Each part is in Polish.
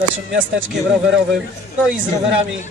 naszym miasteczkiem rowerowym, no i z rowerami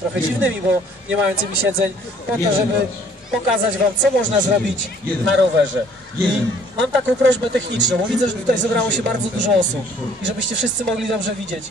trochę dziwnymi, bo nie mającymi siedzeń, po to, żeby pokazać Wam, co można zrobić na rowerze. I mam taką prośbę techniczną, bo widzę, że tutaj zebrało się bardzo dużo osób i żebyście wszyscy mogli dobrze widzieć.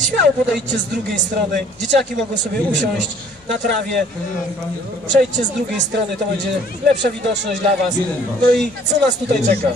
Śmiało podejdźcie z drugiej strony, dzieciaki mogą sobie usiąść na trawie, przejdźcie z drugiej strony, to będzie lepsza widoczność dla Was. No i co nas tutaj czeka?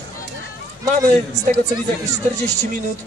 Mamy, z tego co widzę, jakieś 40 minut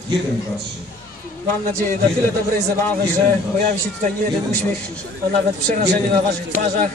mam nadzieję, na tyle dobrej zabawy, że pojawi się tutaj nie jeden uśmiech, a nawet przerażenie na waszych twarzach.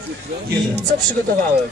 I co przygotowałem?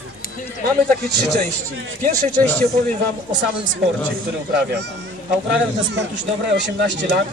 Mamy takie trzy części. W pierwszej części opowiem wam o samym sporcie, który uprawiam. A uprawiam ten sport już dobre 18 lat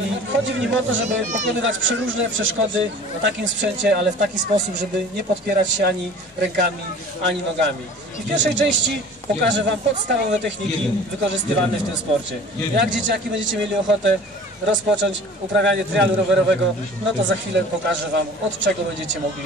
i chodzi w nim o to, żeby pokonywać przeróżne przeszkody na takim sprzęcie, ale w taki sposób, żeby nie podpierać się ani rękami, ani nogami. I w pierwszej części pokażę wam podstawowe techniki wykorzystywane w tym sporcie. Jak dzieciaki będziecie mieli ochotę rozpocząć uprawianie trialu rowerowego, no to za chwilę pokażę Wam, od czego będziecie mogli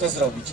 to zrobić.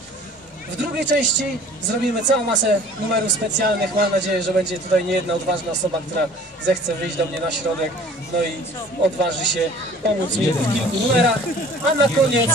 W drugiej części zrobimy całą masę numerów specjalnych. Mam nadzieję, że będzie tutaj nie jedna odważna osoba, która zechce wyjść do mnie na środek, no i odważy się pomóc mi w kilku numerach. A na koniec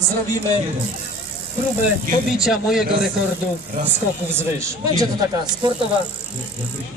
zrobimy próbę pobicia mojego rekordu skoków z wyż. Będzie to taka sportowa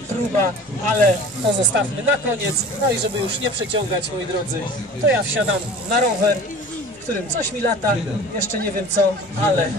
próba, ale to zostawmy na koniec. No i żeby już nie przeciągać, moi drodzy, to ja wsiadam na rower, w którym coś mi lata, jeszcze nie wiem co, ale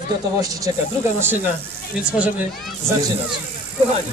w gotowości czeka druga maszyna, więc możemy zaczynać. Kochani,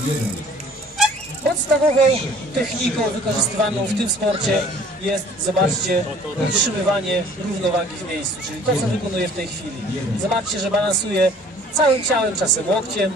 podstawową techniką wykorzystywaną w tym sporcie jest, zobaczcie, utrzymywanie równowagi w miejscu, czyli to, co wykonuję w tej chwili. Zobaczcie, że balansuję całym ciałem, czasem łokciem,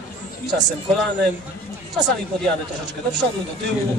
czasem kolanem, czasami podjadę troszeczkę do przodu, do tyłu,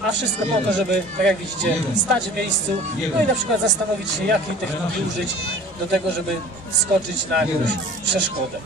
a wszystko po to, żeby, tak jak widzicie, stać w miejscu, no i na przykład zastanowić się, jakiej techniki użyć do tego, żeby skoczyć na jakąś przeszkodę.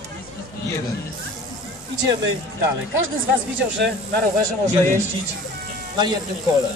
Idziemy dalej. Każdy z Was widział, że na rowerze można jeździć na jednym kole.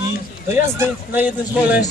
I do jazdy na jednym kole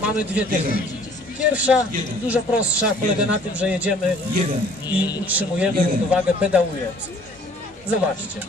mamy dwie techniki. Pierwsza, dużo prostsza, polega na tym, że jedziemy i utrzymujemy równowagę pedałując. Zobaczcie.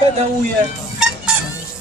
Pedałuję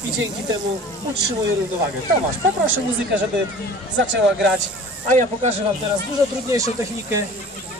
i dzięki temu utrzymuję równowagę. Tomasz, poproszę muzykę, żeby zaczęła grać, a ja pokażę Wam teraz dużo trudniejszą technikę,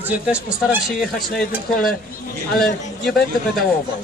gdzie też postaram się jechać na jednym kole, ale nie będę pedałował.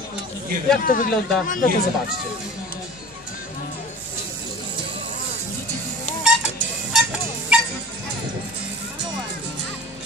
Jak to wygląda? No to zobaczcie.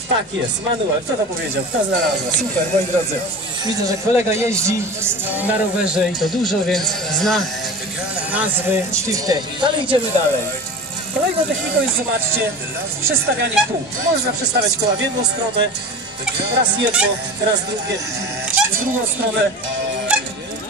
Tak jest, manual. Kto to powiedział? Kto znalazł? Super, moi drodzy. Widzę, że kolega jeździ na rowerze i to dużo, więc zna nazwy tych technik. Ale idziemy dalej. Kolejną techniką jest, zobaczcie, przestawianie kół. Można przestawiać koła w jedną stronę, raz jedno, raz drugie, w drugą stronę.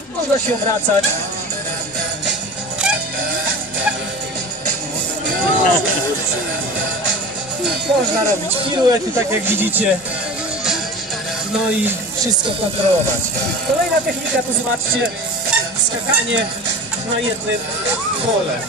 Można się obracać. Można robić piruety, tak jak widzicie. No i wszystko kontrolować. Kolejna technika to zobaczcie, skakanie na jednym kole.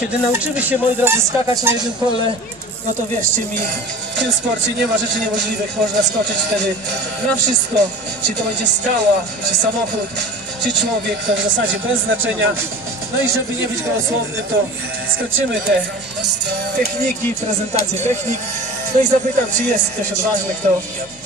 Kiedy nauczymy się, moi drodzy, skakać na jednym kole, no to wierzcie mi, w tym sporcie nie ma rzeczy niemożliwych. Można skoczyć wtedy na wszystko, czy to będzie skała, czy samochód, czy człowiek, to w zasadzie bez znaczenia. No i żeby nie być gołosłownym, to skoczymy te techniki, prezentację technik. No i zapytam, czy jest ktoś odważny, kto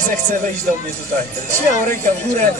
zechce wejść do mnie tutaj. Śmiało ręka w górę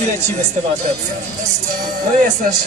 i lecimy z tematem. No jest nasz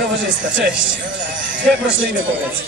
rowerzysta, cześć. Jak masz na imię powiedz?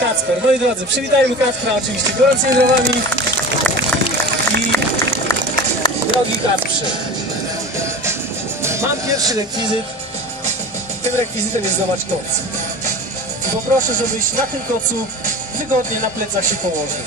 Kacper. Moi drodzy, przywitajmy Kacpra oczywiście gorącymi brawami. I drogi Kacprze, mam pierwszy rekwizyt. Tym rekwizytem jest zobacz koc. Poproszę, żebyś na tym kocu wygodnie na plecach się położył.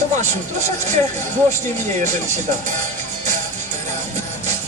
Tomaszu, troszeczkę głośniej mnie, jeżeli się da.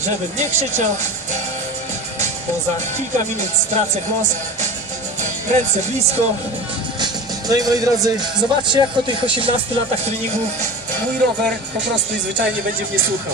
Żebym nie krzyczał, bo za kilka minut stracę głos. Ręce blisko. No i moi drodzy, zobaczcie jak po tych 18 latach treningu mój rower po prostu i zwyczajnie będzie mnie słuchał.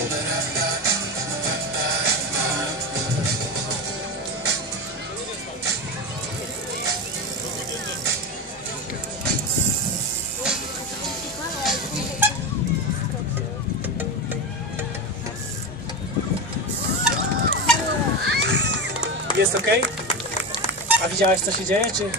Widziałeś co się dzieje, czy...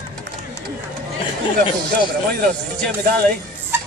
Dobra, moi drodzy, idziemy dalej.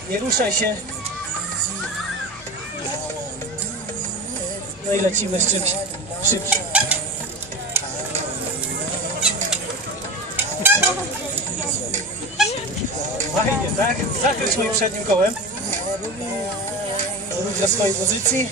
Nie ruszaj się. No i lecimy z czymś szybszym. Fajnie, tak? Zakręć moim przednim kołem. Wróć do swojej pozycji.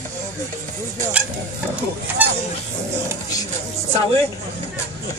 Cały?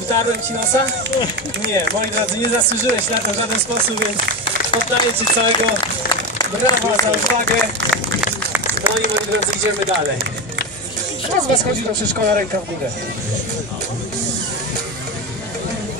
Utarłem ci nosa? Nie, moi drodzy, nie zasłużyłeś na to w żaden sposób, więc poddaję ci całego brawa za odwagę. No i moi drodzy, idziemy dalej. Kto z was chodzi do przedszkola ręka w górę?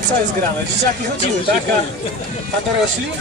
Co jest grane? Dzieciaki chodziły, tak? A, a dorośli?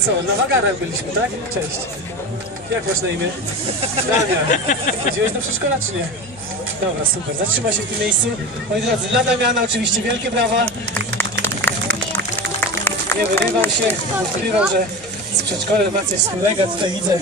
Co, na wagarach byliśmy, tak? Cześć. Jak masz na imię? Damian. Chodziłeś do przedszkola, czy nie? Dobra, super. Zatrzymaj się w tym miejscu. Moi drodzy, dla Damiana oczywiście wielkie brawa. Nie wyrywał się, ukrywał, że z przedszkola ma coś wspólnego. Tutaj widzę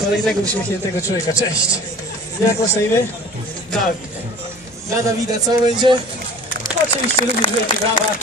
kolejnego uśmiechniętego człowieka. Cześć. Jak masz na imię? Dawid. Dla Dawida co będzie? Oczywiście lubię wielkie brawa.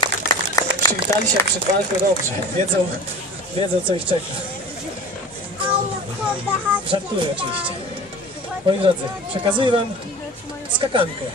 Przywitali się przed walką, dobrze. Wiedzą, wiedzą co ich czeka. Żartuję oczywiście. Moi drodzy, przekazuję Wam skakankę.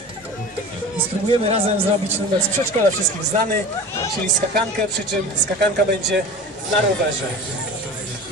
I spróbujemy razem zrobić numer z przedszkola wszystkich znany, czyli skakankę, przy czym skakanka będzie na rowerze.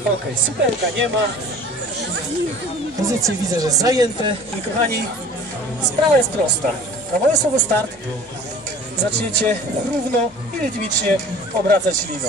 Ok, supełka nie ma. Pozycje widzę, że zajęte. I kochani, sprawa jest prosta. Moje słowo start zaczniecie równo i rytmicznie obracać liną.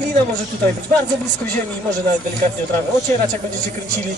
Lina może tutaj być bardzo blisko ziemi, może nawet delikatnie o trawę ocierać, jak będziecie kręcili,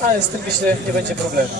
ale z tym myślę nie będzie problemu.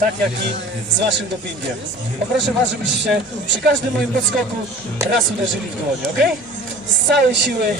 Tak jak i z waszym dopingiem. Poproszę was, żebyście przy każdym moim podskoku raz uderzyli w dłonie, ok? Z całej siły.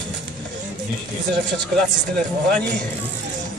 Widzę, że przedszkolacy zdenerwowani,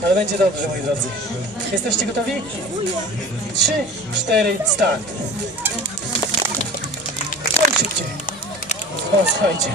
ale będzie dobrze, moi drodzy. Jesteście gotowi? Trzy, cztery, start. Bądź szybciej. O, słuchajcie,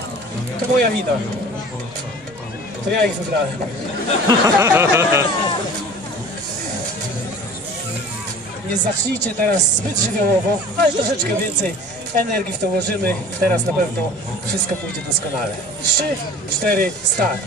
to moja wina. To ja ich wybrałem. Nie zacznijcie teraz zbyt żywiołowo, ale troszeczkę więcej energii w to włożymy i teraz na pewno wszystko pójdzie doskonale. Trzy, cztery, start.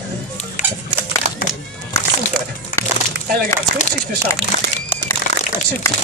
Super. Elegancko przyspieszamy. Szybciej.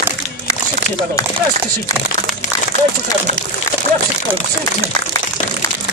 Szybciej panowie. Wreszcie szybciej. Dajcie czarno. Szkoły. Szybciej.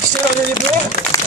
Ścierania nie było?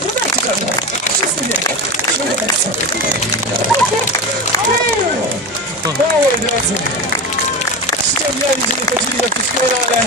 No dajcie czarno. Wszyscy biegną. No lecą. O, moi drodzy. Ściemniali, że nie chodzili do przedszkola, ale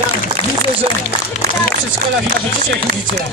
ja widzę, że na przedszkolach nawet dzisiaj chodzicie.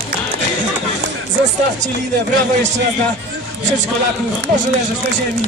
Zostawcie linę. Brawo jeszcze raz na przedszkolaków. Może leżeć na ziemi.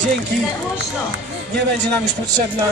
Dzięki. Nie będzie nam już potrzebna.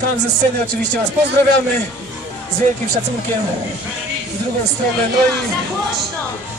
Tam ze sceny oczywiście Was pozdrawiamy z wielkim szacunkiem w drugą stronę. No i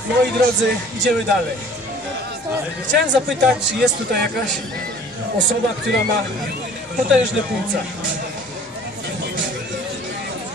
moi drodzy, idziemy dalej. Chciałem zapytać, czy jest tutaj jakaś osoba, która ma potężne płuca?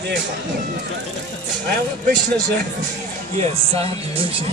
Nie ma. A ja myślę, że jest. Zabiłem się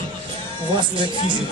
własny rekwizyt.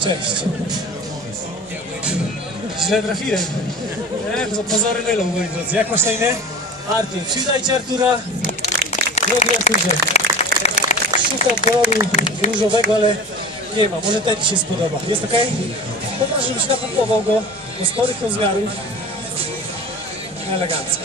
Cześć. Źle trafiłem. Nie, to pozory mylą, moi drodzy. Jak masz na imię? Artur. Przydajcie Artura. Drogi Arturze. Szukam koloru różowego, ale nie ma. Może ten Ci się spodoba. Jest ok? Poproszę, żebyś napompował go do sporych rozmiarów. Elegancko.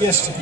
Jeszcze.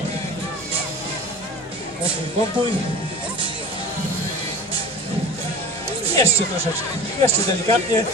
Pompuj, pompuj. Jeszcze troszeczkę. Jeszcze delikatnie.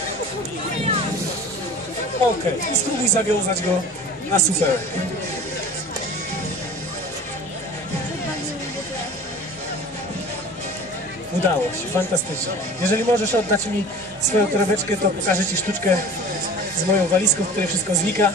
Ok. I spróbuj zawiązać go na suferek. Udało się, fantastycznie. Jeżeli możesz oddać mi swoją torebeczkę, to pokażę Ci sztuczkę z moją walizką, w której wszystko znika.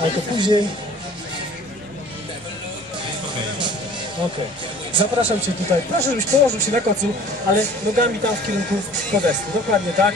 Ale to później. Okej. Zapraszam Cię tutaj. Proszę, żebyś położył się na kocu, ale nogami tam w kierunku podestu. Dokładnie tak.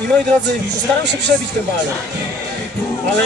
I moi drodzy, staram się przebić tę balę. Ale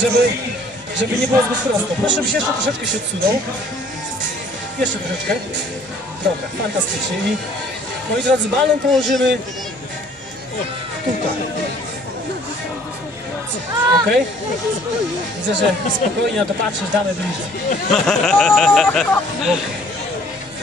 żeby, żeby nie było zbyt prosto. Proszę, żebyś jeszcze troszeczkę się odsunął. Jeszcze troszeczkę. Dobra, fantastycznie. I moi drodzy, balon położymy tutaj. Okej? Widzę, że spokojnie na to patrzysz, damy bliżej.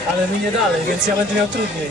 Ale my nie dalej, więc ja będę miał trudniej.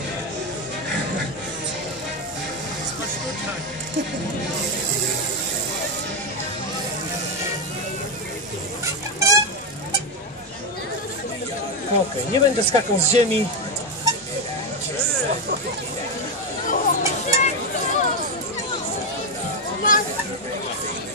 Okej, nie będę skakał z ziemi.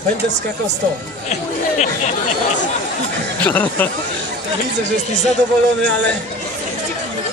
Będę skakał stąd. Widzę, że jesteś zadowolony, ale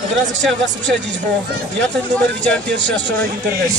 od razu chciałem was uprzedzić, bo ja ten numer widziałem pierwszy raz wczoraj w internecie.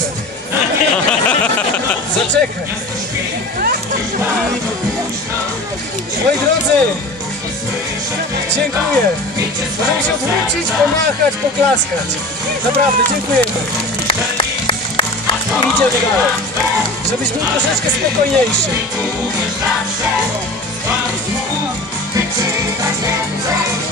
Zaczekaj. Moi drodzy, dziękuję. Możemy się odwrócić, pomachać, poklaskać. Naprawdę, dziękujemy. I idziemy dalej. Żebyś był troszeczkę spokojniejszy.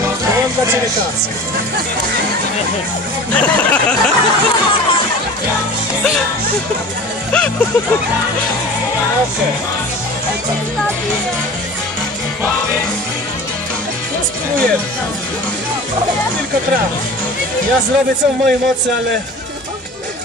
Bo Mam dla Ciebie kasę. Okej. No spróbujemy. Tylko traf. Ja zrobię co w mojej mocy, ale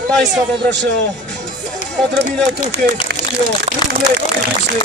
Państwa poproszę o odrobinę otuchy i o numer krytyczny.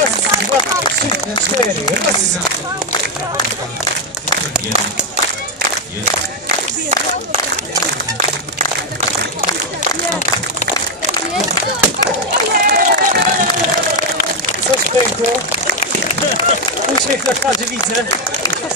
Raz, dwa, trzy, cztery. Raz. Coś pękło. Uśmiech na twarzy widzę.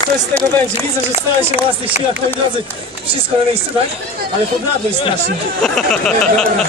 Coś z tego będzie. Widzę, że starałem się o własnych siłach, moi drodzy. Wszystko na miejscu, tak? Ale podladłeś strasznie. E, dobra.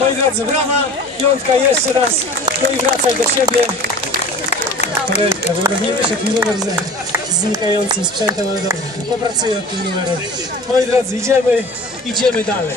Moi drodzy, brawa. Piątka jeszcze raz. No i wracaj do siebie. Korelka, bo nie wiesz jaki numer znikającym sprzętem, ale dobra. Popracuję nad tym numerem. Moi drodzy, idziemy, idziemy dalej.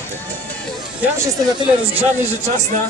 Ja już jestem na tyle rozgrzany, że czas na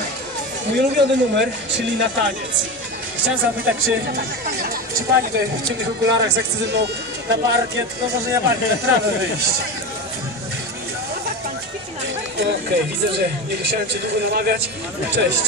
mój ulubiony numer, czyli na taniec. Chciałem zapytać, czy, czy pani tutaj w ciemnych okularach zechce ze mną na parkiet, no może nie na parkiet, na trawę wyjść. Okej, widzę, że nie musiałem Cię długo namawiać. Cześć.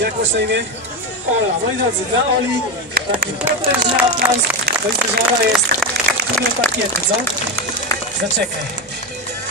Jak masz na imię? Ola. Moi drodzy, dla Oli taki potężny to jest, że ona jest królem parkietu, co? Zaczekaj.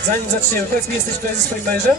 Zanim zaczniemy, powiedz mi, jesteś tutaj ze swoim mężem?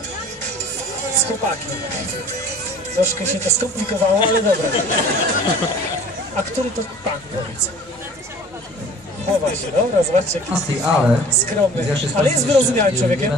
Z chłopakiem. Troszkę się to skomplikowało, ale dobra. A który to pan, powiedz? Chowa się, dobra, zobaczcie jaki ale skromny. Ale jest wyrozumiałym nie człowiekiem.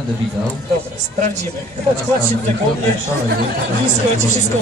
Dobra, sprawdzimy. Chodź, kładź się tutaj szalej, Blisko, ja ci wszystko.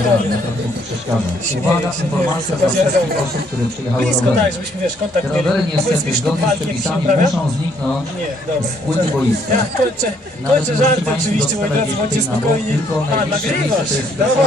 Śmieję Uwaga, informacja nie, dla wszystkich osób, które przyjechały Blisko daj, żebyśmy wiesz, kontakt mieli. rowery mi, niestety zgodnie z przepisami muszą zniknąć Nie, z płyty boiska. Ja kończę, kończę żarty oczywiście, moi drodzy, bądźcie spokojni. A, nagrywasz. Dobra.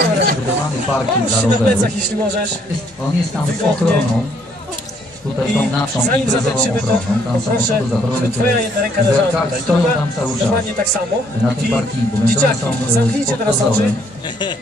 dla się na plecach, jeśli możesz. On jest tam z ochroną. Tutaj I tą naszą zanim zakończymy, to poproszę, żeby twoja jedna ręka leżała tutaj. Druga dokładnie tak samo. na tym parkingu, dzieciaki, e, zamknijcie teraz oczy.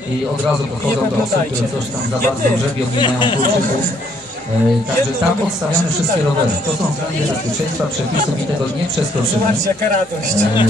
i od razu podchodzą do osób, które coś tam za bardzo grzebią, nie mają kluczyków. E, Także tam nogą odstawiamy tak. wszystkie rowery. To są względy bezpieczeństwa przepisów i tego nie przeskoczymy. Zobaczcie, jaka radość. E,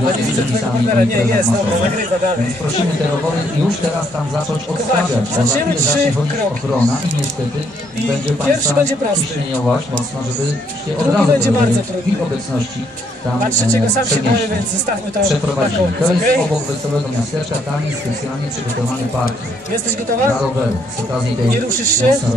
Zgodnie nie jest, dobra, nagrywa dalej. Więc prosimy te rowery już teraz tam zacząć odstawiać, bo za chwilę zacznie chodzić ochrona i niestety I będzie Państwa będzie ciśnieniować mocno, żeby się od razu będzie rowery bardzo trudny. w obecności tam A trzeciego e, sam się boję, więc zostawmy to na przeprowadzimy. To jest obok wesołego miasteczka, tam jest specjalnie przygotowany parking Jesteś gotowa? z okazji tej Nie ruszysz się? mocno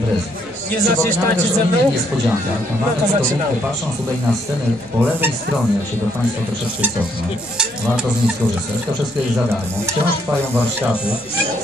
imprezy. Nie zaczniesz tańczyć ze mną? niespodziankach. A No to zaczynamy. patrząc tutaj na scenę po lewej stronie, jak się do Państwa troszeczkę cofną, warto z niej skorzystać. To wszystko jest za darmo. Wciąż trwają warsztaty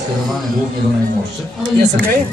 skierowane głównie do najmłodszych, ale Jest okej?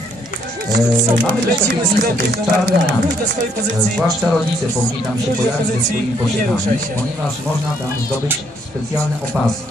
E, Co, Mamy lecimy z krokiem namiot. Wróć do swojej pozycji. Zwłaszcza rodzice powinni tam się do pojawić ze swoimi i nie pociechami, ruszaj się. ponieważ można tam zdobyć specjalne opaski.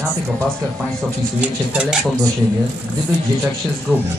Na tych opaskach Państwo wpisujecie telefon do siebie, gdyby dzieciak się zgubił.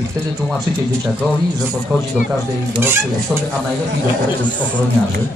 I wtedy tłumaczycie dzieciakowi, że podchodzi do każdej dorosłej osoby, a najlepiej do któregoś z ochroniarzy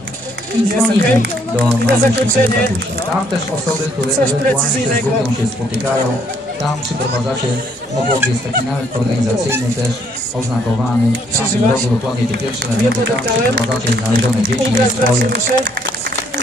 i okej? do mamusi tatusia. Tam też osoby, które ewentualnie się zgubią, się spotykają. Tam przyprowadzacie obok jest taki namiot organizacyjny też oznakowany. Tam w rogu dokładnie te pierwsze namioty, tam przyprowadzacie znalezione dzieci i swoje.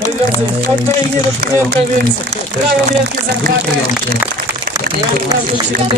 Moi drodzy, od tej ci, nie którzy szukają dotknięte, więc dają wielkie zapłatę. Informacje jeszcze będą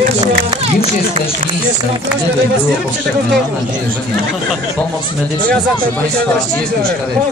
Już jest też miejsce, gdyby było potrzebne, mam nadzieję, że nie. Pomoc No medyczna, proszę Państwa, jest już karetka.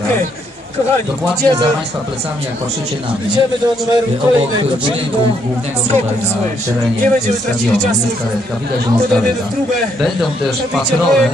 Kochani, Dokładnie za Państwa plecami, jak patrzycie na mnie. idziemy do numeru Obok kolejnego, czyli budynku do skoków na złych. terenie Nie będziemy tracili czasu. jest karetka, widać ją z Podejmiemy daleka. próbę Będą też patrole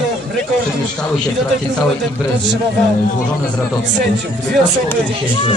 przemieszczały się w trakcie całej imprezy, e, złożone z ratowników. Dwie ktoś poczuł się źle,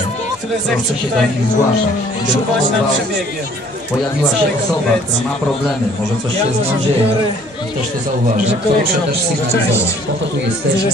proszę się do nich zgłaszać. Gdyby przebiegiem. Pojawiła się osoba, która ma problemy, może coś się z nią dzieje i ktoś to zauważy, że proszę też sygnalizować. Po to tu jesteśmy. że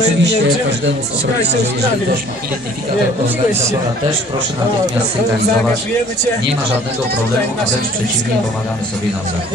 Oczywiście każdemu z w jeżeli ktoś ma identyfikator organizatora, też proszę Dobra, natychmiast dobra, sygnalizować. zaangażujemy cię. Nie ma żadnego problemu, a wręcz przeciwnie, pomagamy sobie nawzajem.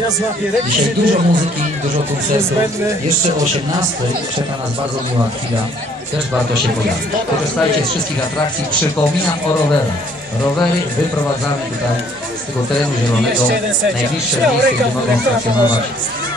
Dzisiaj dużo muzyki, dużo koncertów. Jeszcze o 18 czeka nas bardzo miła chwila. Też warto się pojawić. Korzystajcie z wszystkich atrakcji. Przypominam o rowerach. Rowery wyprowadzamy tutaj z tego terenu zielonego. Jeszcze jeden sędzia. Najbliższe miejsce, gdzie mogą stacjonować.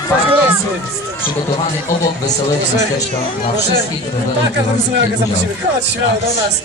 Parking przygotowany obok wesołego miasteczka dla wszystkich rowerów biorących. Chodź śmiało do nas.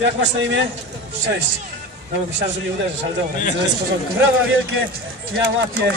Jak masz na imię? Cześć. No bo myślałem, że mnie uderzysz, ale dobra, to jest w porządku. Brawa wielkie. Ja łapię.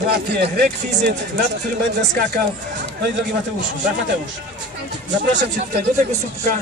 Łapię rekwizyt, nad którym będę skakał. No i drogi Mateuszu, tak Mateusz. Zapraszam Cię tutaj do tego słupka.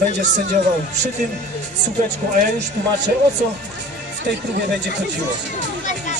Będziesz sędziował przy tym słupeczku, a ja już tłumaczę o co w tej próbie będzie chodziło.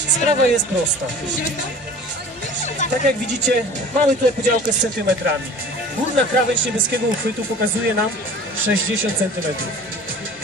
Sprawa jest prosta. Tak jak widzicie, mamy tutaj podziałkę z centymetrami. Górna krawędź niebieskiego uchwytu pokazuje nam 60 centymetrów.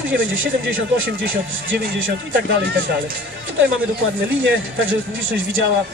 Później będzie 70, 80, 90 i tak dalej, i tak dalej. Tutaj mamy dokładne linie, tak żeby publiczność widziała,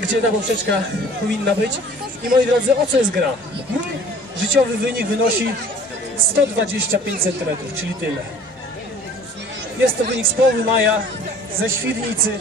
gdzie ta poprzeczka powinna być. I moi drodzy, o co jest gra? Mój życiowy wynik wynosi 125 cm, czyli tyle. Jest to wynik z połowy maja, ze Świdnicy,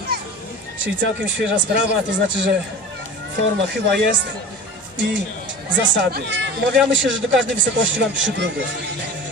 czyli całkiem świeża sprawa, to znaczy, że forma chyba jest i zasady. Umawiamy się, że do każdej wysokości mam trzy próby.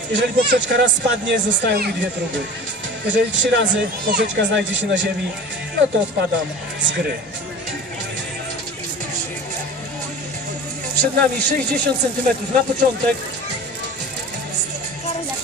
Jeżeli poprzeczka raz spadnie, zostają mi dwie próby. Jeżeli trzy razy poprzeczka znajdzie się na ziemi, no to odpadam z gry. Przed nami 60 cm na początek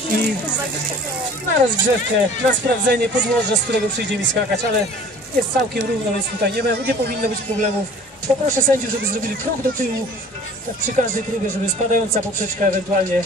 i na rozgrzewkę, na sprawdzenie podłoża, z którego przyjdzie mi skakać, ale jest całkiem równo, więc tutaj nie, ma, nie powinno być problemów. Poproszę sędziów, żeby zrobili krok do tyłu, tak przy każdej próbie, żeby spadająca poprzeczka ewentualnie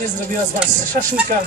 nie zrobiła z Was szaszłyka.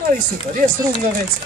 No i super, jest równo, więc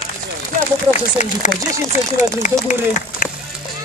ja poproszę sędziów po 10 cm do góry.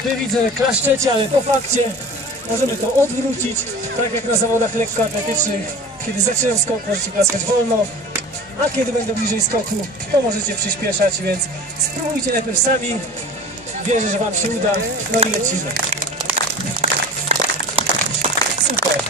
Wy widzę, klaszczecie, ale po fakcie możemy to odwrócić, tak jak na zawodach lekkoatletycznych. Kiedy zaczynam skok, możecie klaskać wolno, a kiedy będę bliżej skoku, to możecie przyspieszać, więc spróbujcie najpierw sami. Wierzę, że Wam się uda, no i lecimy. Super.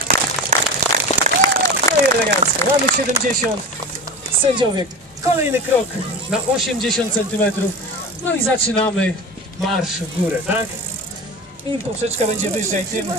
No i elegancko. Mamy 70. Sędziowie, kolejny krok na 80 cm. No i zaczynamy marsz w górę, tak? Im poprzeczka będzie wyżej, tym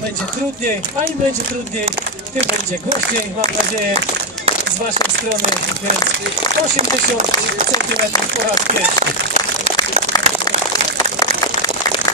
będzie trudniej, a im będzie trudniej, tym będzie głośniej, mam nadzieję, z Waszej strony, więc 80 cm po raz pierwszy.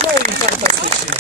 No i fantastycznie.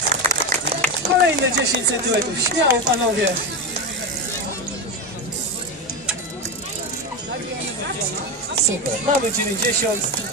Kolejne 10 cm, śmiało panowie. Super, mamy 90.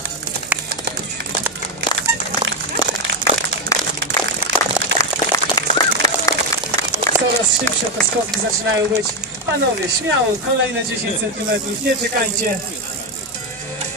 Coraz szybsze te skoki zaczynają być. Panowie, śmiało, kolejne 10 cm, nie czekajcie.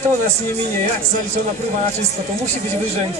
To nas nie minie, jak zaliczona próba na czysto, to musi być wyżej.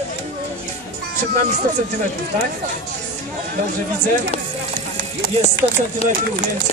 Przed nami 100 cm, tak? Dobrze widzę. Jest 100 cm, więc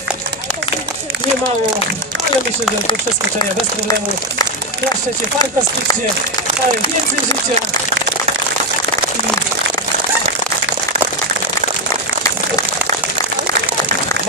nie mało, ale myślę, że do przeskoczenia bez problemu. Klaszczecie fantastycznie, ale więcej życia. I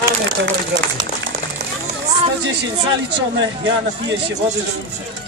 mamy to, moi drodzy. 110 zaliczone. Ja napiję się wody, żebym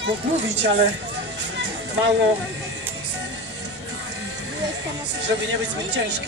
mógł mówić, ale mało, żeby nie być zbyt ciężki.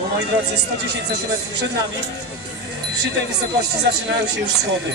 Bo moi drodzy, 110 cm przed nami. Przy tej wysokości zaczynają się już schody.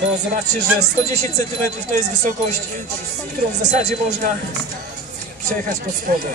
Bo zobaczcie, że 110 cm to jest wysokość, którą w zasadzie można przejechać pod spodem.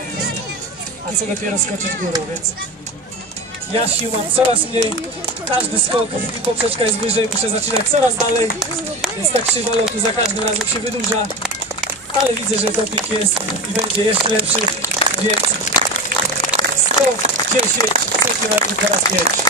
A co dopiero skoczyć górą, więc Ja sił mam coraz mniej. Każdy skok i poprzeczka jest wyżej, muszę zaczynać coraz dalej. Więc ta krzywa lotu za każdym razem się wydłuża. Ale widzę, że doping jest i będzie jeszcze lepszy, więc 110 cm po raz pierwszy.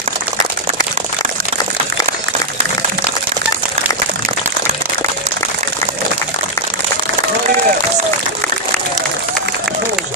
No jest. Dobrze.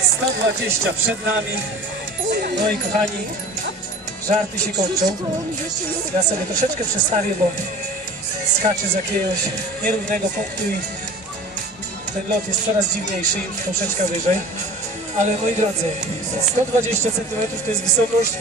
120 przed nami. No i kochani, żarty się kończą. Ja sobie troszeczkę przestawię, bo skaczę z jakiegoś nierównego punktu i ten lot jest coraz dziwniejszy i troszeczkę wyżej. Ale moi drodzy, 120 cm to jest wysokość,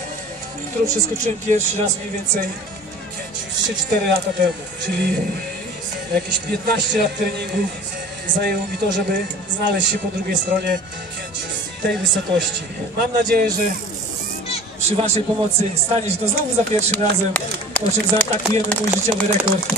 którą przeskoczyłem pierwszy raz mniej więcej 3-4 lata temu, czyli jakieś 15 lat treningu zajęło mi to, żeby znaleźć się po drugiej stronie tej wysokości. Mam nadzieję, że przy Waszej pomocy stanie się to znowu za pierwszym razem, po czym zaatakujemy mój życiowy rekord.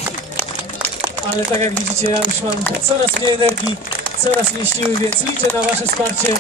Ale tak jak widzicie, ja już mam coraz mniej energii, coraz mniej siły, więc liczę na Wasze wsparcie.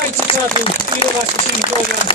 Dajcie czadu, ile macie sił w dłoniach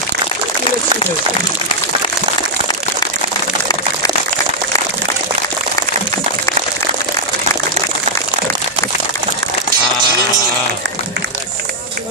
i lecimy.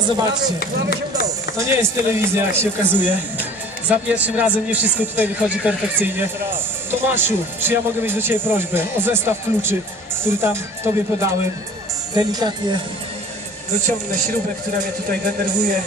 No zobaczcie, to nie jest telewizja, jak się okazuje. Za pierwszym razem nie wszystko tutaj wychodzi perfekcyjnie. Tomaszu, czy ja mogę mieć do Ciebie prośbę o zestaw kluczy, który tam Tobie podałem. Delikatnie wyciągnę śrubę, która mnie tutaj denerwuje.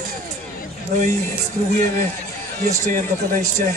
No i spróbujemy jeszcze jedno podejście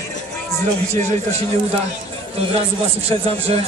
zrobić. Jeżeli to się nie uda, to od razu Was uprzedzam, że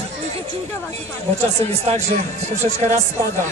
bo czasem jest tak, że poprzeczka raz spada,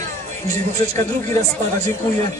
później poprzeczka drugi raz spada, dziękuję,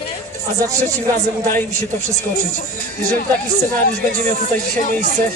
a za trzecim razem udaje mi się to przeskoczyć. Jeżeli taki scenariusz będzie miał tutaj dzisiaj miejsce,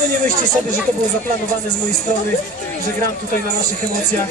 to nie myślcie sobie, że to było zaplanowane z mojej strony, że gram tutaj na naszych emocjach.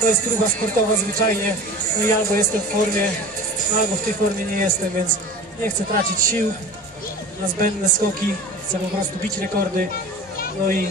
To jest próba sportowa zwyczajnie, no i albo jestem w formie, no albo w tej formie nie jestem, więc nie chcę tracić sił na zbędne skoki, chcę po prostu bić rekordy, no i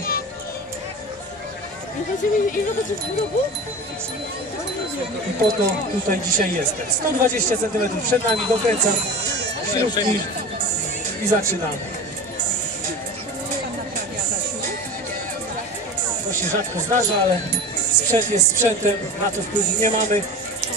Ile będzie w? I po to tutaj dzisiaj jestem. 120 cm przed nami, dokręcam śrubki i zaczynamy. To się rzadko zdarza, ale sprzęt jest sprzętem, na to wpływu nie mamy.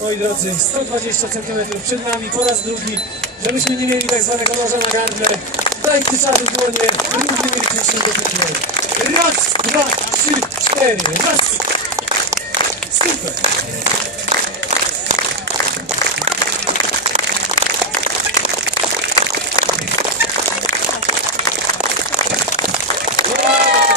Moi drodzy, 120 cm przed nami po raz drugi, żebyśmy nie mieli tak zwanego noża na gardle. Dajcie czadu dłonie, równymi rytmicznie do. Raz, dwa, trzy, cztery, raz. Super.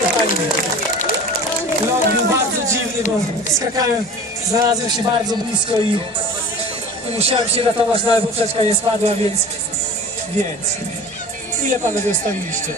Kochani, lot był bardzo dziwny, bo skakałem, znalazłem się bardzo blisko i i musiałem się ratować, no ale poprzeczka nie spadła, więc... Więc... Ile panowie ustawiliście?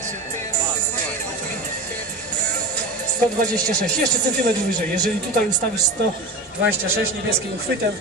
126, jeszcze centymetr wyżej. Jeżeli tutaj ustawisz 126 niebieskim uchwytem,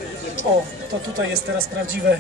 o, to tutaj jest teraz prawdziwe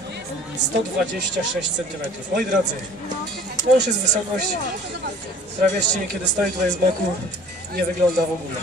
126 centymetrów. Moi drodzy, to już jest wysokość, która wierzcie mi, kiedy stoję tutaj z boku, nie wygląda w ogóle.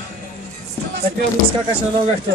Jak miałbym skakać na nogach, to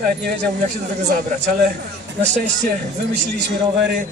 nawet nie wiedziałbym, jak się do tego zabrać, ale na szczęście wymyśliliśmy rowery.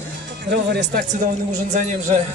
Rower jest tak cudownym urządzeniem, że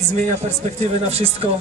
zmienia perspektywę na wszystko.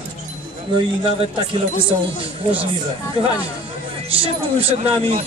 No i nawet takie loty są możliwe. Kochani, trzy próby przed nami.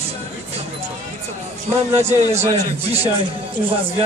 Mam nadzieję, że dzisiaj u Was w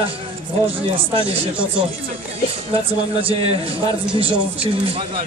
Jaworznie stanie się to, co, na co mam nadzieję bardzo dużo, czyli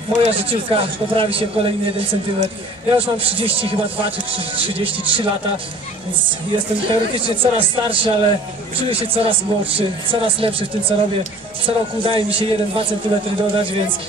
moja życiówka poprawi się kolejny 1 cm. Ja już mam 30 chyba 2 czy 33 lata, więc jestem teoretycznie coraz starszy, ale czuję się coraz młodszy, coraz lepszy w tym, co robię. Co roku udaje mi się 1-2 cm dodać, więc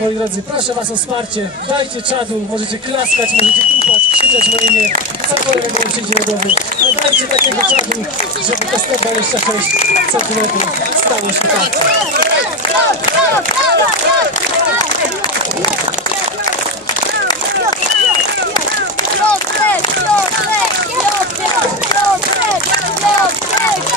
moi drodzy, proszę Was o wsparcie. Dajcie czadu, możecie klaskać, możecie tupać, krzyczeć moje imię, cokolwiek wam przyjdzie do głowy. No dajcie takiego czadu, żeby to 126 cm stało się tak.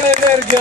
Taka energia.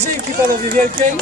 Dzięki panowie wielkie.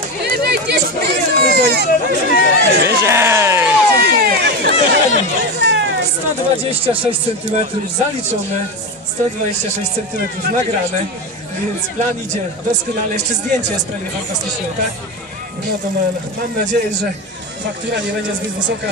Kochani, 126 cm zaliczone, 126 cm nagrane, więc plan idzie doskonale. Jeszcze zdjęcie jest pewnie fantastyczne, tak? No to mam, mam nadzieję, że faktura nie będzie zbyt wysoka.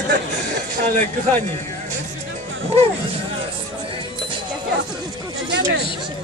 Ale kochani,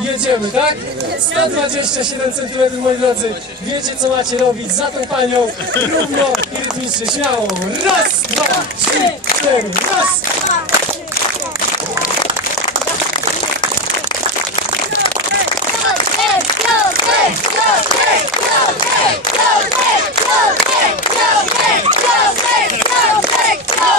Jedziemy, tak? 127 cm, moi drodzy. Wiecie, co macie robić za tą panią. Równo i rytmicznie, śmiało. Raz, dwa, trzy, cztery. Raz.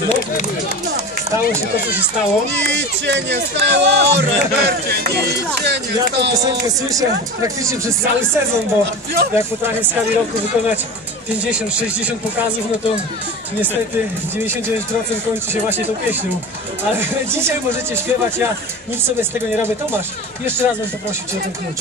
No, stało się to, co się stało. Nic się nie stało, Robercie, nic się nie Ja tę stało. piosenkę słyszę praktycznie przez cały sezon, bo jak potrafię w skali roku wykonać 50-60 pokazów, no to niestety 99% kończy się właśnie tą pieśnią. Ale dzisiaj możecie śpiewać, ja nic sobie z tego nie robię. Tomasz, jeszcze raz bym poprosił Cię o ten klucz.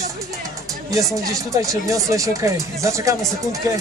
Jest on gdzieś tutaj, czy odniosłeś? Okej, zaczekamy sekundkę.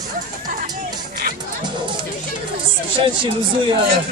Sprzęt się luzuje, ale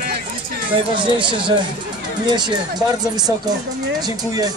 najważniejsze, że niesie bardzo wysoko. Dziękuję.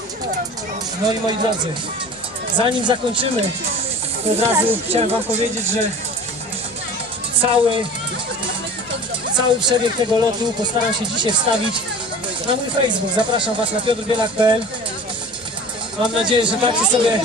No i moi drodzy, zanim zakończymy, od razu chciałem Wam powiedzieć, że cały, cały przebieg tego lotu postaram się dzisiaj wstawić na mój Facebook. Zapraszam Was na piotrbielak.pl Mam nadzieję, że dacie sobie,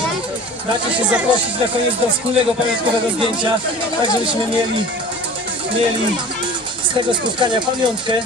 dacie się zaprosić na koniec do wspólnego pamiątkowego zdjęcia, tak żebyśmy mieli, mieli z tego spotkania pamiątkę.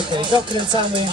Okej, dokręcamy.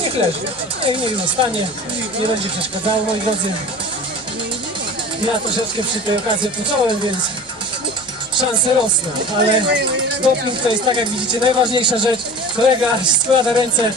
Niech leży, niech, niech zostanie, nie będzie przeszkadzało, moi drodzy. Ja troszeczkę przy tej okazji odpocząłem, więc szanse rosną, ale doping to jest tak jak widzicie najważniejsza rzecz. Kolega składa ręce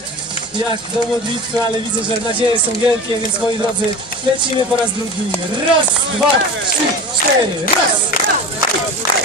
jak do modlitwy, ale widzę, że nadzieje są wielkie, więc moi drodzy, lecimy po raz drugi. Raz, dwa, trzy, cztery, raz! Trzy!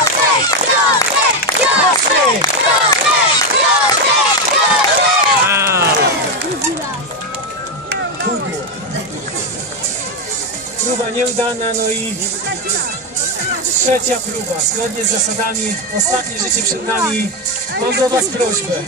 Pudło. Próba nieudana, no i trzecia próba. Zgodnie z zasadami, ostatnie życie przed nami. Mam do Was prośbę,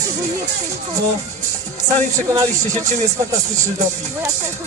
bo sami przekonaliście się, czym jest fantastyczny doping.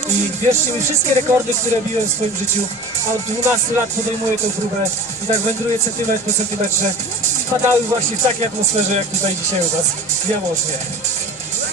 I wierzcie mi, wszystkie rekordy, które biłem w swoim życiu, a od 12 lat podejmuję tę próbę i tak wędruję centymetr po centymetrze, spadały właśnie w takiej atmosferze, jak tutaj dzisiaj u Was w Jaworznie.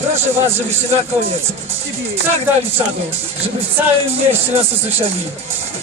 Proszę Was, żebyście na koniec tak dali czadu, żeby w całym mieście nas usłyszeli.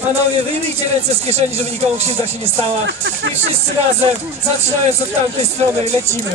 Panowie, wyjmijcie ręce z kieszeni, żeby nikomu krzywda się nie stała i wszyscy razem, zaczynając od tamtej strony, lecimy.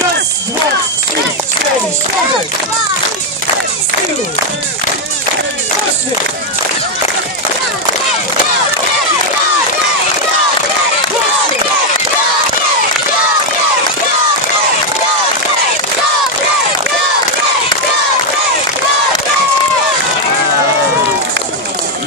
Raz, dwa, trzy, cztery, środek, z tyłu, ośmiech,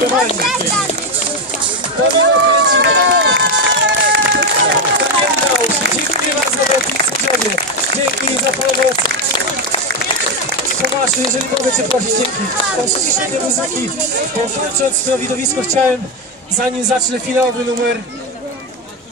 kochani. To nie nakręcimy. To nie udało się. Dziękuję bardzo wielkim sędziowie. Dzięki za pomoc. Tomaszu, jeżeli mogę Cię prosić, dzięki. Oczywiście muzyki. Bo kończąc to widowisko chciałem, zanim zacznę finałowy numer,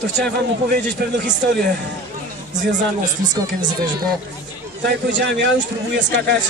to chciałem Wam opowiedzieć pewną historię związaną z tym skokiem z wyż, bo tak jak powiedziałem, ja już próbuję skakać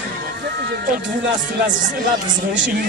od 12 lat, lat z wyż i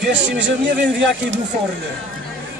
wierzcie mi, że nie wiem w jakiej był formie.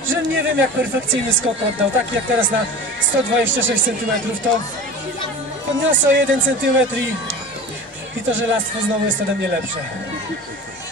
Że nie wiem jak perfekcyjny skok oddał, taki jak teraz na 126 cm, to podniosę 1 cm i, i to żelastwo znowu jest ode mnie lepsze.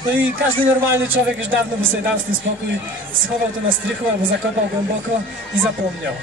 No i każdy normalny człowiek już dawno by sobie dał z tym spokój, schował to na strychu albo zakopał głęboko i zapomniał.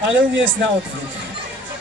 Ale u mnie jest na odwrót.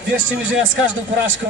Wierzcie mi, że ja z każdą porażką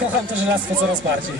kocham to żelastwo coraz bardziej.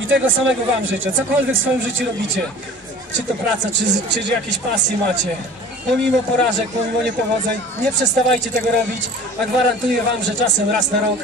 I tego samego Wam życzę. Cokolwiek w swoim życiu robicie, czy to praca, czy, czy jakieś pasje macie, pomimo porażek, pomimo niepowodzeń, nie przestawajcie tego robić, a gwarantuję Wam, że czasem raz na rok,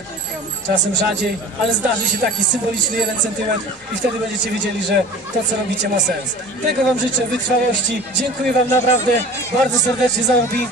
czasem rzadziej, ale zdarzy się taki symboliczny jeden centymetr i wtedy będziecie wiedzieli, że to, co robicie ma sens. Tego Wam życzę, wytrwałości. Dziękuję Wam naprawdę bardzo serdecznie za mobbing.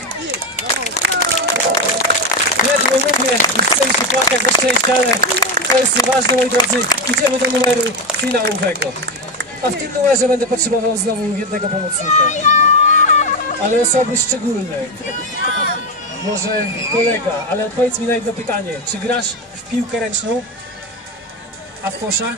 Ledwo mówię, już chcę się płakać ze szczęścia, ale to jest nieważne, moi drodzy. Idziemy do numeru finałowego. A w tym numerze będę potrzebował znowu jednego pomocnika. Ale osoby szczególnej. Może kolega, ale odpowiedz mi na jedno pytanie. Czy grasz w piłkę ręczną? A w kosza?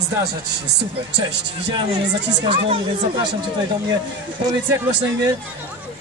Zdarza ci się, super, cześć. Widziałem, że zaciskasz dłonie, więc zapraszam cię tutaj do mnie. Powiedz, jak masz na imię?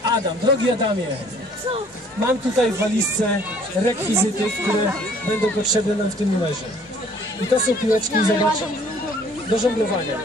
Adam, drogi Adamie. Mam tutaj w walizce rekwizyty, które będą potrzebne nam w tym numerze. I to są piłeczki, zobacz, do żonglowania.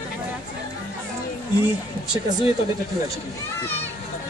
I przekazuję Tobie te piłeczki.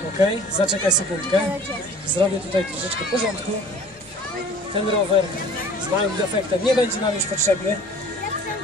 Ok? Zaczekaj sekundkę. Zrobię tutaj troszeczkę porządku. Ten rower z małym defektem nie będzie nam już potrzebny.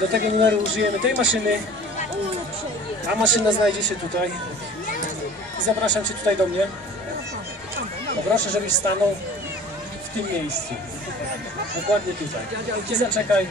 Do tego numeru użyjemy tej maszyny. Ta maszyna znajdzie się tutaj. Zapraszam Cię tutaj do mnie. Poproszę, żebyś stanął w tym miejscu. Dokładnie tutaj. I zaczekaj.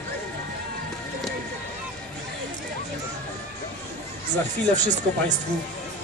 Za chwilę wszystko Państwu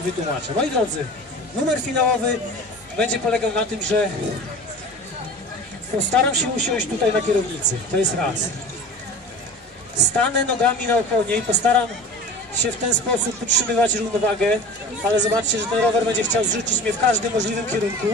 wytłumaczę. Moi drodzy, numer finałowy będzie polegał na tym, że postaram się usiąść tutaj na kierownicy. To jest raz. Stanę nogami na oponie i postaram się w ten sposób utrzymywać równowagę, ale zobaczcie, że ten rower będzie chciał zrzucić mnie w każdym możliwym kierunku.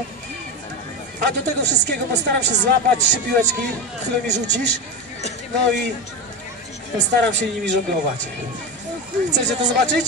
A do tego wszystkiego postaram się złapać trzy piłeczki, które mi rzucisz. No i postaram się nimi żonglować. Chcecie to zobaczyć?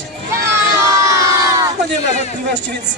No nie ma wątpliwości, więc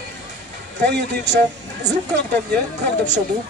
pojedynczo. Zrób krok do mnie, krok do przodu.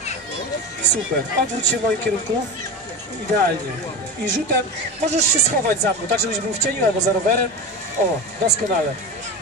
Super. Odwróć się w moim kierunku. Idealnie. I rzutem możesz się schować za mną, tak żebyś był w cieniu albo za rowerem. O, doskonale.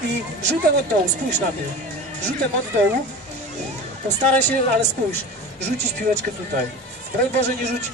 I rzutem od dołu, spójrz na mnie. Rzutem od dołu. Postaraj się, ale spójrz. Rzucić piłeczkę tutaj. Broń Boże nie rzuć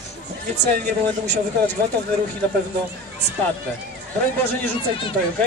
niecelnie, bo będę musiał wykonać gwałtowny ruch i na pewno spadnę. Broń Boże nie rzucaj tutaj, ok?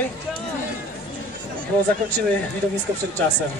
Bo zakończymy widowisko przed czasem.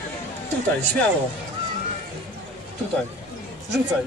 Tutaj, śmiało. Tutaj. Rzucaj.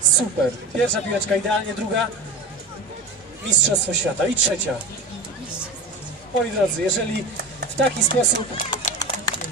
Super. Pierwsza piłeczka idealnie, druga Mistrzostwo Świata i trzecia. Moi drodzy, jeżeli w taki sposób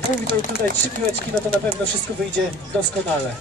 pójdą tutaj trzy piłeczki, no to na pewno wszystko wyjdzie doskonale.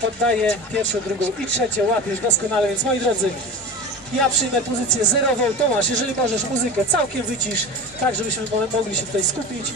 Poddaję pierwszą, drugą i trzecią, łapiesz doskonale, więc moi drodzy, ja przyjmę pozycję zerową. Tomasz, jeżeli możesz muzykę całkiem wycisz, tak żebyśmy mo- mogli się tutaj skupić,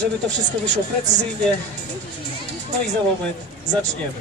żeby to wszystko wyszło precyzyjnie. No i za moment zaczniemy.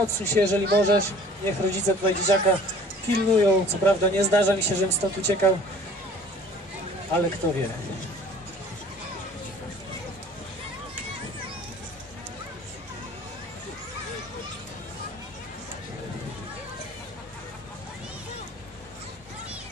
Odsuń się, jeżeli możesz. Niech rodzice tutaj dzieciaka pilnują. Co prawda nie zdarza mi się, żebym stąd uciekał, ale kto wie.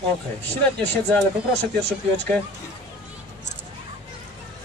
Okej, średnio siedzę, ale poproszę pierwszą piłeczkę.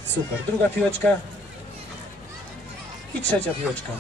Super, druga piłeczka i trzecia piłeczka.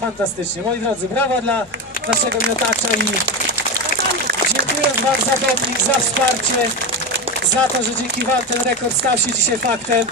Fantastycznie. Moi drodzy, brawa dla naszego miotacza i dziękuję Wam za doping, za wsparcie, za to, że dzięki Wam ten rekord stał się dzisiaj faktem.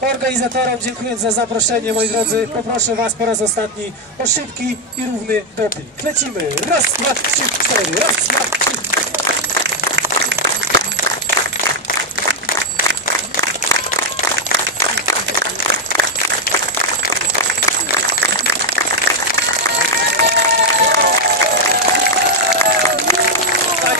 Organizatorom dziękuję za zaproszenie, moi drodzy. Poproszę Was po raz ostatni o szybki i równy doping. Lecimy. Raz, dwa, trzy, cztery. Raz, dwa,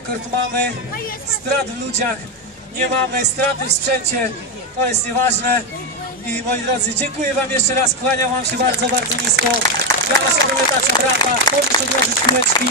rekord mamy, strat w ludziach nie mamy, straty w sprzęcie, to jest nieważne. I moi drodzy, dziękuję Wam jeszcze raz, kłaniam Wam się bardzo, bardzo nisko. Dla naszego miotacza brata, możesz odłożyć piłeczki.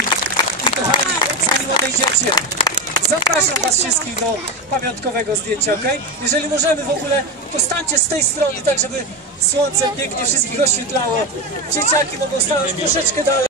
I kochani, zanim odejdziecie, Zapraszam Was wszystkich do pamiątkowego zdjęcia, ok? Jeżeli możemy w ogóle, to stańcie z tej strony, tak żeby słońce pięknie wszystkich oświetlało. Dzieciaki mogą stanąć troszeczkę dalej.